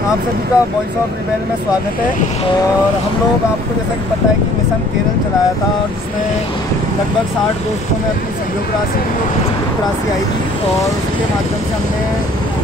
आप सभी का वॉइस ऑफ़ रिबेल में स्वागत है और हम लोग आपको जैसा कि पता है कि मिशन केरल चलाया था और जिसमें लगभग साठ दोस्तों ने अपनी सहयोग राशि दी और कुछ राशि आई थी और उसके माध्यम से हमने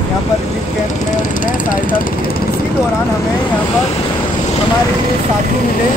यहाँ पर रिलीफ कैंप में और इनमें सहायता दी है। इसी दौरान हमें यहाँ पर हमारे साथी मिले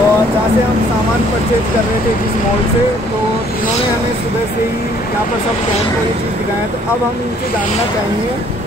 और जहाँ से हम सामान परचेज कर रहे थे जिस मॉल से तो इन्होंने हमें सुबह से ही यहाँ पर सब कैंप को ये चीज़ दिखाया तो अब हम इनसे जानना चाहेंगे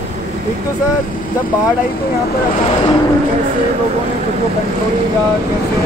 एक तो सर जब बाढ़ आई तो यहाँ पर कैसे लोगों ने खुद को कंट्रोल किया कैसे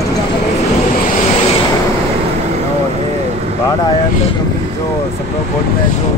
बाढ़ आया था तो फिर जो सब लोग बोलते हैं जो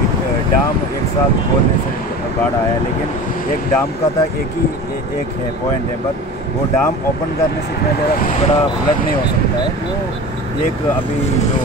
डैम एक साथ खोलने से बाढ़ आया लेकिन एक डैम का था एक ही ए, एक है पॉइंट है बट वो डैम ओपन करने से इतना ज़्यादा बड़ा फ्लड नहीं हो सकता है। वो एक अभी जो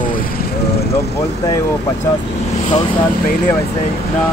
लोग बोलते हैं वो पचास सौ साल पहले वैसे इतना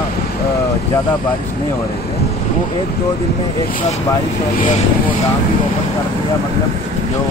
ज़्यादा बारिश नहीं हो रही है। वो एक दो दिन में एक साथ बारिश हो गया तो वो दाम भी ओपन कर दिया मतलब जो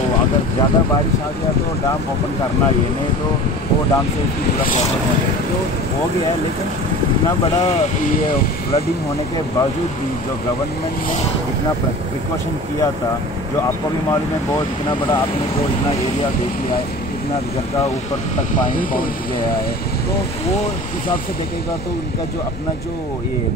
अगर बारिश आ गया तो डैम ओपन करना ही नहीं तो वो डाम से उसकी पूरा प्रॉब्लम हो जाएगा। तो हो गया है लेकिन इतना बड़ा ये फ्लडिंग होने के बावजूद भी जो गवर्नमेंट ने इतना प्रिकॉशन किया था जो आपको भी मालूम है बहुत इतना बड़ा आपने जो इतना एरिया देख लिया है इतना घर का ऊपर तक पानी पहुँच गया है तो वो हिसाब से देखेगा तो उनका जो अपना जो ये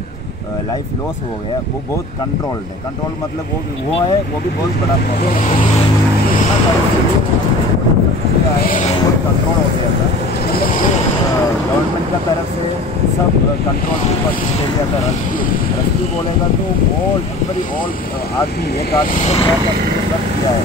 लाइफ लॉस हो गया वो बहुत कंट्रोल्ड है। कंट्रोल मतलब वो भी वो है वो भी बहुत बड़ा प्रॉब्लम कंट्रोल हो गया था मतलब गवर्नमेंट का तरफ़ से सब कंट्रोल ऊपर था रेस्क्यू रेस्क्यू बोलेगा तो ऑल बड़ी ऑल आदमी एक आदमी को क्या किया है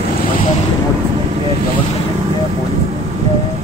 पुलिस ने किया है गवर्नमेंट ने किया है पुलिस ने किया है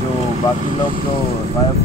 जो बाकी लोग जो फायर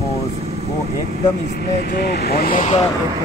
वो एकदम इसमें जो बोलने का एक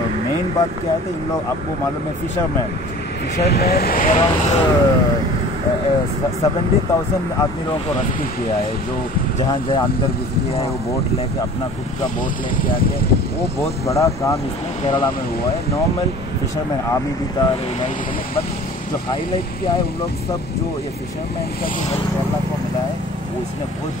मेन बात क्या है तो इन लोग आपको मालूम है fisherman fisherman around seventy thousand आदमी लोगों को रेस्क्यू किया है, जो जहाँ जहाँ अंदर घुस गया है, वो बोट लेके, अपना खुद का बोट लेके आके, वो बहुत बड़ा काम इसमें केरला में हुआ है। नॉर्मल फिशरमैन आर्मी भी था नेवी भी था बट जो हाईलाइट किया है, उन लोग सब जो ये फिशरमैन का जो केरला को मिला है, वो इसमें बहुत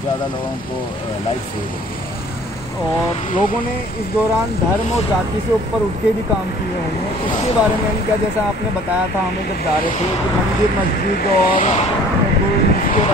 ज़्यादा लोगों को लाइफ सेव है। और लोगों ने इस दौरान धर्म और जाति से ऊपर उठ के भी काम किए होंगे। इसके बारे में यानी क्या जैसा आपने बताया था हमें जब जा रहे थे कि मंदिर मस्जिद और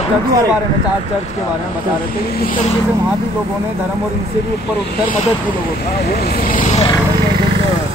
चर्च के बारे में चार चर्च के बारे में बता रहे थे कि किस तरीके से वहाँ भी लोगों ने धर्म और इनसे भी ऊपर उठकर मदद की लोगों को। हाँ,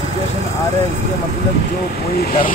सिचुएशन आ रहा है इसके मतलब जो कोई धर्म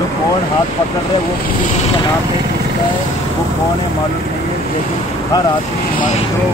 जो कौन हाथ पकड़ रहे वो किसी का नाम नहीं पूछता है वो कौन है मालूम नहीं है लेकिन हर आदमी जो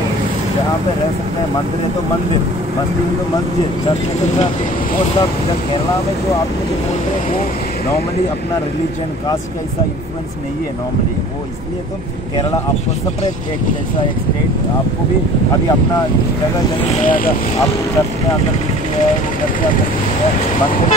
जहाँ पे रह सकते हैं। मंदिर है तो मंदिर, मस्जिद तो मस्जिद चर्च है तो चर्च वो सब इधर केरला में जो आपने जो बोलते हैं, वो नॉर्मली अपना रिलीजन कास्ट का ऐसा इन्फ्लुएंस नहीं है नॉर्मली वो इसलिए तो केरला आपको सेपरेट एक जैसा एक स्टेट आपको भी अभी अपना जगह जगह जाएगा आप चर्च में अंदर है, वो घर के अंदर है, मंदिर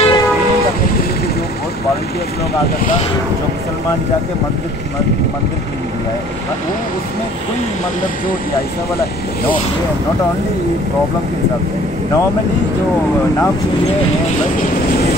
जो बहुत वॉल्टियर्स लोग आ जाता जो मुसलमान जाके मंदिर मंदिर दिया है वो उसमें कोई मतलब जो ऐसा वाला नो ये नॉट ओनली प्रॉब्लम के हिसाब से नॉर्मली जो नाम चाहिए बस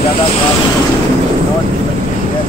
ज़्यादा not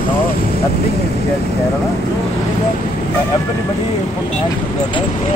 no nothing is Kerala everybody put hand together तो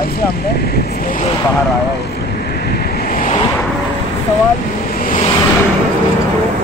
ऐसे हमने इसमें जो बाहर आया है। सवाल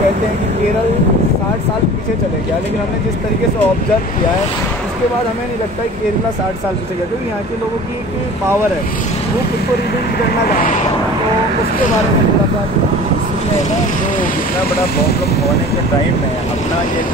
कहते हैं कि केरल साठ साल पीछे चले गया, लेकिन हमने जिस तरीके से ऑब्ज़र्व किया है उसके बाद हमें नहीं लगता है कि केरला साठ साल पीछे गया, क्योंकि यहाँ के लोगों की एक पावर है। वो खुद को रिबिल्ड करना चाहते हैं। तो उसके बारे में थोड़ा सा इसमें ना जो इतना बड़ा प्रॉब्लम होने के टाइम में अपना एक,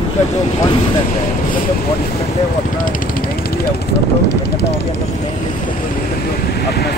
उनका जो कॉन्फिडेंस है, उनका जो कॉन्फिडेंस है वो अपना मेनली सब लोग इकट्ठा हो गया तभी मेनली इसका जो लीडर जो अपना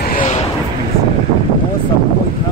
वो सबको इतना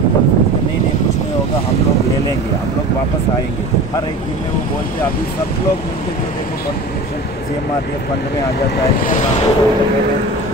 नहीं नहीं नहीं होगा, हम लोग ले लेंगे हम लोग वापस आएँगे। हर एक दिन में वो बोलते अभी सब लोग मिलकर जो देखो contribution C M R fund में आ जाता है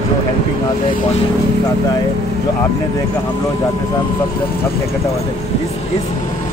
जो हेल्पिंग आता है कॉन्ट्रीब्यूशन आता है, जो आपने देखा, हम लोग जाते समय सब सब इकट्ठा होते इस इस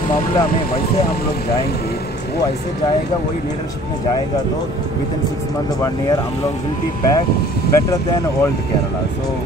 मामला में वैसे हम लोग जाएँगे, वो ऐसे जाएगा, वही लीडरशिप में जाएगा तो within six month one year हम लोग will be back better than old Kerala so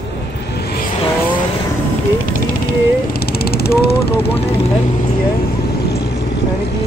और एक चीज़ ये जो लोगों ने हेल्प की है यानी कि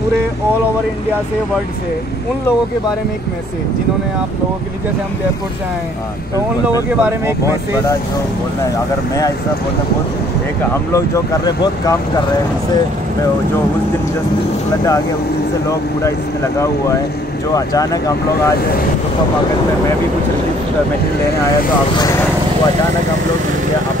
पूरे ऑल ओवर इंडिया से वर्ल्ड से उन लोगों के बारे में एक मैसेज जिन्होंने आप लोगों के लिए जैसे हम जयपुर से आए हाँ, तो उन लोगों के बारे में एक बहुत बड़ा मैसेज जो बोलना है अगर मैं ऐसा बोलना बहुत एक हम लोग जो कर रहे हैं बहुत काम कर रहे हैं जिससे जो उस दिन जिस दिन फ्लड आ गया उस दिन से लोग पूरा इसमें लगा हुआ है जो अचानक हम लोग आज सुपर मार्केट में मैं भी कुछ रिलीफ मटेरियल लेने आया तो आप लोग वो अचानक हम लोग मिल गया, आप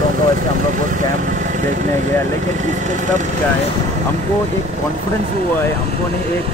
लोगों का वैसे हम लोग बहुत कैम्प देखने गया, लेकिन इसके सब क्या है? हमको एक कॉन्फिडेंस हुआ है, हमको नहीं एक,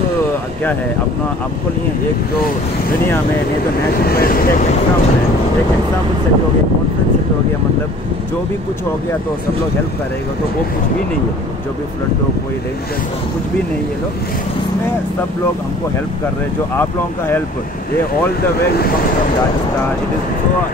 क्या है, अपना, हमको नहीं एक जो दुनिया में, नहीं तो नेशनल वाइड एक एग्ज़ाम्पल है, एक एग्ज़ाम्पल सेट हो गया कॉन्फिडेंस सेट हो गया मतलब जो भी कुछ हो गया तो सब लोग हेल्प करेगा तो वो कुछ भी नहीं है, जो भी फ्लड हो, कोई डेंजर हो, कुछ भी नहीं है लोग इसमें सब लोग हमको हेल्प कर रहे हैं, जो आप लोगों का हेल्प ये all the way you come from Rajasthan it is so are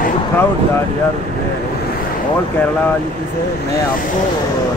very proud that we are all Kerala वाली से मैं आपको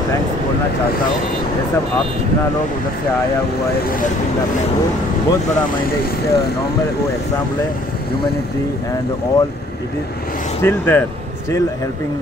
थैंक्स बोलना चाहता हूँ। ये सब आप जितना लोग उधर से आया हुआ है, वो हेल्पिंग करने वो बहुत बड़ा माइंड है। इससे नॉर्मल वो एग्ज़ाम्पल है humanity and all it is still there still helping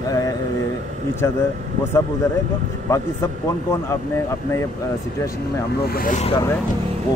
each other वो सब उधर है तो बाकी सब कौन कौन अपने अपने ये सिचुएशन में हम लोग हेल्प कर रहे हैं वो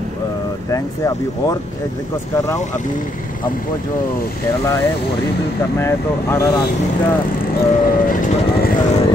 थैंक्स है अभी और रिक्वेस्ट कर रहा हूँ। अभी हमको जो केरला है वो रीबिल्ड करना है तो आर आर आदमी का अ,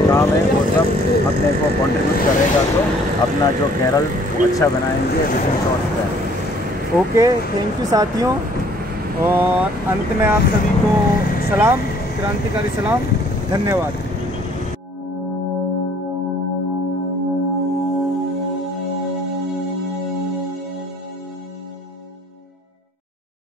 काम है वो सब अपने को कंट्रीब्यूट करेगा तो अपना जो केरल वो अच्छा बनाएँगे short time okay thank you साथियों। और अंत में आप सभी को सलाम। क्रांतिकारी सलाम धन्यवाद।